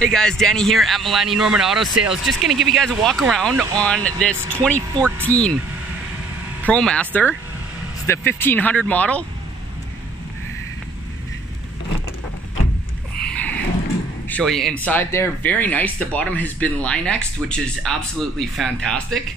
Hey guys, Danny here at Milani Norman Auto Sales. Just gonna give you guys a walk around on this 2014 ProMaster. It's the 1500 model. Show you inside there, very nice. The bottom has been Linexed, which is absolutely fantastic.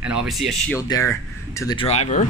And obviously a shield there to the driver.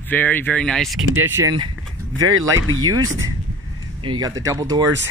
Very, very nice condition very lightly used. There you got the double doors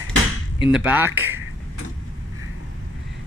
in the back.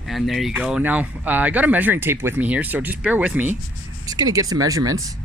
And there you go. Now, uh, I got a measuring tape with me here, so just bear with me. I'm just gonna get some measurements.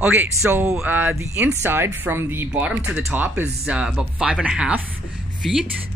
Okay, so uh, the inside from the bottom to the top is uh, about five and a half feet.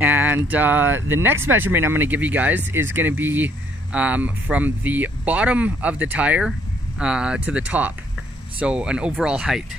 And uh, the next measurement I'm gonna give you guys is gonna be um, from the bottom of the tire uh, to the top. So an overall height.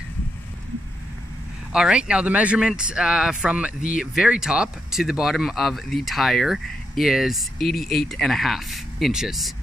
All right, now the measurement uh, from the very top to the bottom of the tire is 88 and a half inches.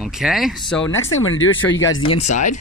Okay, so next thing I'm gonna do is show you guys the inside.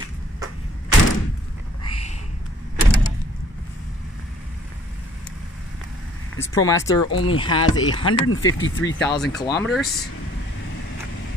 This ProMaster only has 153,000 kilometers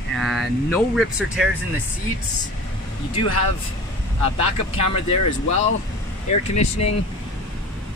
and no rips or tears in the seats. You do have a backup camera there as well, air conditioning,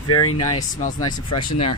very nice, smells nice and fresh in there.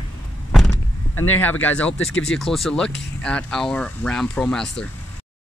And there you have it guys, I hope this gives you a closer look at our Ram ProMaster.